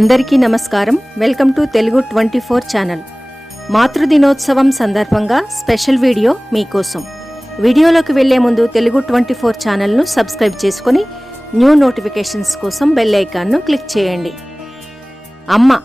అందరికీ నమస్కారం. Welcome to Telugu twenty four channel. మాతృదినోత్సవం సందర్భంగా స్పెషల్ వీడియో మీకోసం. వీడియోలోకి వెళ్ళే ముందు తెలుగు ట్వంటీ ఫోర్ ఛానల్ను సబ్స్క్రైబ్ చేసుకొని న్యూ నోటిఫికేషన్స్ కోసం బెల్ ఐకాన్ను క్లిక్ చేయండి. అమ్మ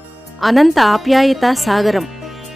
అనంత ఆప్యాయత సాగరం.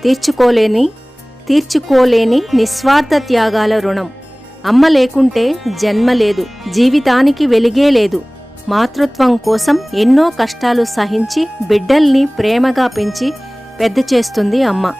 తీర్చుకోలేని తీర్చుకోలేని నిస్వార్థ త్యాగాల రుణం. అమ్మ లేకుంటే జన్మ లేదు జీవితానికి వెలిగే లేదు. మాతృత్వం కోసం ఎన్నో కష్టాలు సహించి బిడ్డల్ని ప్రేమగా పెంచి పెద్ద చేస్తుంది అమ్మ.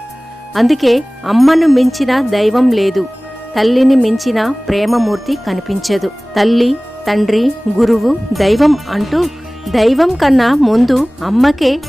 అందుకే అమ్మను మించిన దైవం లేదు. తల్లిని మించిన ప్రేమమూర్తి కనిపించదు. తల్లి తండ్రి గురువు దైవం అంటూ దైవం కన్నా ముందు అమ్మకే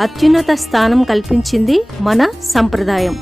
అత్యున్నత స్థానం కల్పించింది మన సంప్రదాయం.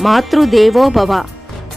మాతృదేవో భవ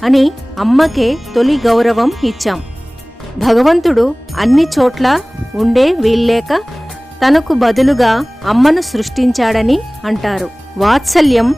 అని అమ్మకే తొలి గౌరవం ఇచ్చాం. భగవంతుడు అన్ని చోట్ల ఉండే వీల్లేక తనకు బదులుగా అమ్మను సృష్టించాడని అంటారు. వాత్సల్యం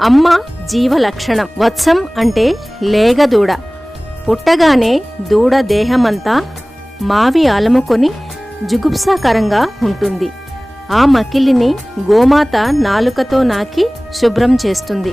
అమ్మ జీవ లక్షణం వత్సం అంటే లేగ దూడ పుట్టగానే దూడ దేహమంతా మావి అలముకొని జుగుప్సాకరంగా ఉంటుంది. ఆ మకిలిని గోమాత నాలుకతో నాకి శుభ్రం చేస్తుంది.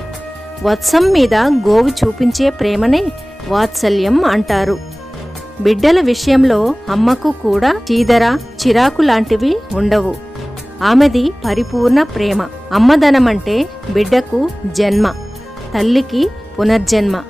వత్సం మీద గోవు చూపించే ప్రేమనే వాత్సల్యం అంటారు. బిడ్డల విషయంలో అమ్మకు కూడా చీదర చిరాకు లాంటివి ఉండవు. ఆమెది పరిపూర్ణ ప్రేమ. అమ్మదనమంటే బిడ్డకు జన్మ తల్లికి పునర్జన్మ.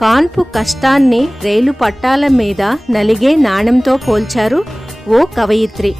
కాన్పు కష్టాన్ని రైలు పట్టాల మీద నలిగే నాణెంతో పోల్చారు ఓ కవయిత్రి.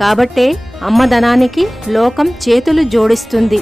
కాబట్టే అమ్మదనానికి లోకం చేతులు జోడిస్తుంది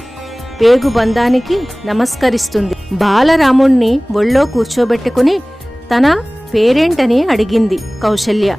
పేగు బంధానికి నమస్కరిస్తుంది. బాలరాముణ్ణి ఒళ్ళో కూర్చోబెట్టుకుని తన పేరేంటని అడిగింది కౌశల్య.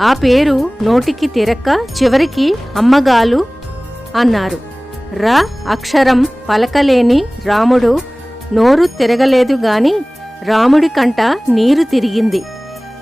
ఆ పేరు నోటికి తిరక్క చివరికి అమ్మగాలు అన్నారు. రా అక్షరం పలకలేని రాముడు నోరు తిరగలేదు గాని రాముడి కంట నీరు తిరిగింది.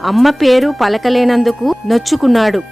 అమ్మ పేరు పలకలేనందుకు నొచ్చుకున్నాడు.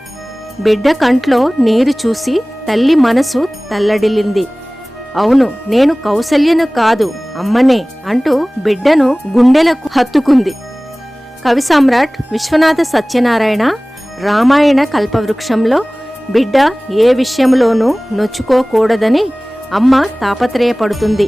బిడ్డ కంట్లో నీరు చూసి తల్లి మనసు తల్లడిల్లింది. అవును నేను కౌసల్యను కాదు అమ్మనే అంటూ బిడ్డను గుండెలకు హత్తుకుంది. కవి సామ్రాట్ విశ్వనాథ సత్యనారాయణ రామాయణ కల్పవృక్షంలో బిడ్డ ఏ విషయంలోనూ నొచ్చుకోకూడదని అమ్మ తాపత్రయపడుతుంది.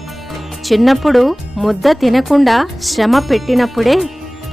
చిన్నప్పుడు ముద్ద తినకుండా శ్రమ పెట్టినప్పుడే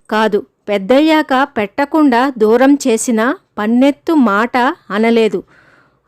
కాదు పెద్దయ్యాక పెట్టకుండా దూరం చేసిన పన్నెత్తు మాట అనలేదు.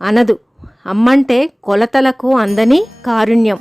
అనదు అమ్మంటే కొలతలకు అందని కారుణ్యం.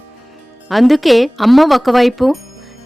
అందుకే అమ్మ ఒకవైపు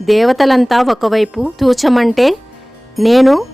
దేవతలంతా ఒకవైపు తూచమంటే నేను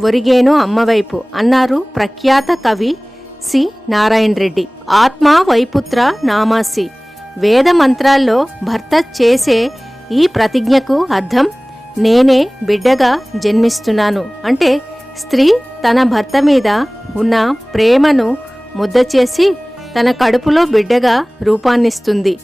ఒరిగేను అమ్మవైపు అన్నారు ప్రఖ్యాత కవి సి. నారాయణ రెడ్డి. ఆత్మా వైపుత్ర నామాసి వేద మంత్రాల్లో భర్త చేసే ఈ ప్రతిజ్ఞకు అర్థం నేనే బిడ్డగా జన్మిస్తున్నాను. అంటే స్త్రీ తన భర్త మీద ఉన్న ప్రేమను ముద్ద చేసి తన కడుపులో బిడ్డగా రూపాన్నిస్తుంది.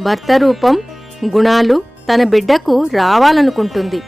భర్త రూపం గుణాలు తన బిడ్డకు రావాలనుకుంటుంది.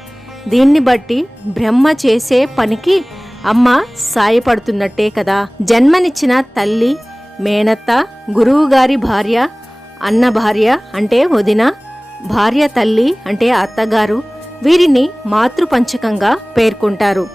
దీన్ని బట్టి బ్రహ్మ చేసే పనికి అమ్మ సాయపడుతున్నట్టే కదా. జన్మనిచ్చిన తల్లి మేనత్త గురువుగారి భార్య అన్న భార్య అంటే వదిన భార్య తల్లి అంటే అత్తగారు వీరిని మాతృపంచకంగా పేర్కొంటారు.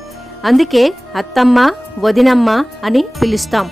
అందుకే అత్తమ్మ వదినమ్మ అని పిలుస్తాం.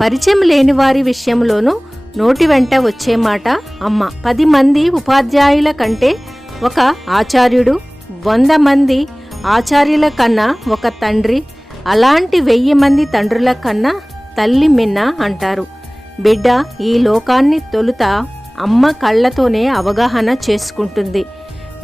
పరిచయం లేని వారి విషయంలోనూ నోటి వెంట వచ్చే మాట అమ్మ. పది మంది ఉపాధ్యాయుల కంటే ఒక ఆచార్యుడు వంద మంది ఆచార్యుల కన్నా ఒక తండ్రి అలాంటి వెయ్యి మంది తండ్రుల కన్నా తల్లి మిన్న అంటారు. బిడ్డ ఈ లోకాన్ని తొలుత అమ్మ కళ్ళతోనే అవగాహన చేసుకుంటుంది.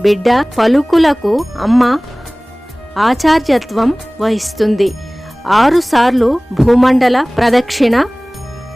బిడ్డ పలుకులకు అమ్మ ఆచార్యత్వం వహిస్తుంది. ఆరుసార్లు భూమండల ప్రదక్షిణ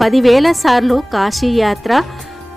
పదివేల సార్లు కాశీయాత్ర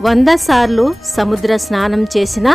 వంద సార్లు సముద్ర స్నానం చేసిన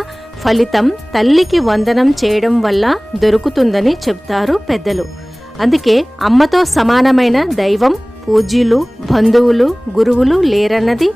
ఫలితం తల్లికి వందనం చేయడం వల్ల దొరుకుతుందని చెప్తారు పెద్దలు. అందుకే అమ్మతో సమానమైన దైవం పూజ్యులు బంధువులు గురువులు లేరన్నది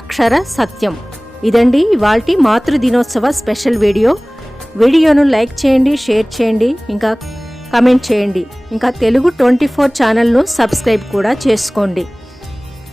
అక్షర సత్యం. ఇదండి ఇవాల్టి మాతృదినోత్సవ స్పెషల్ వీడియో. వీడియోను లైక్ చేయండి షేర్ చేయండి ఇంకా కమెంట్ చేయండి. ఇంకా తెలుగు ట్వంటీ ఫోర్ ఛానల్ను సబ్స్క్రైబ్ కూడా చేసుకోండి.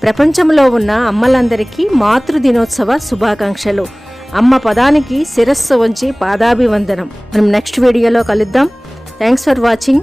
ప్రపంచంలో ఉన్న అమ్మలందరికీ మాతృ దినోత్సవ శుభాకాంక్షలు. అమ్మ పదానికి శిరస్సు వంచి పాదాభివందనం. మనం నెక్స్ట్ వీడియోలో కలుద్దాం. థ్యాంక్స్ ఫర్ వాచింగ్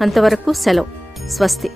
అంతవరకు సెలవు. స్వస్తి.